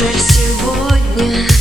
жаль сегодня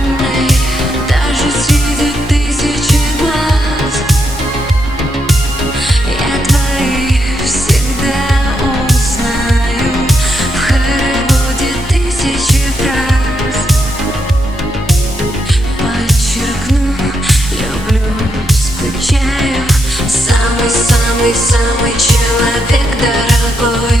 Самый человек дорогой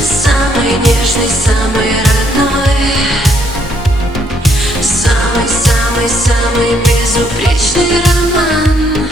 Самый нежный, самый родной. Самый-самый-самый безупречный роман.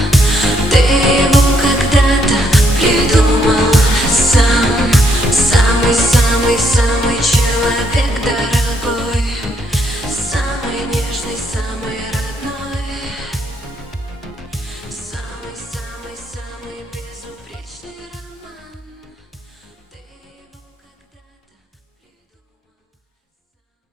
Ты его когда-то придумал сам. Самый-самый-самый человек дорогой.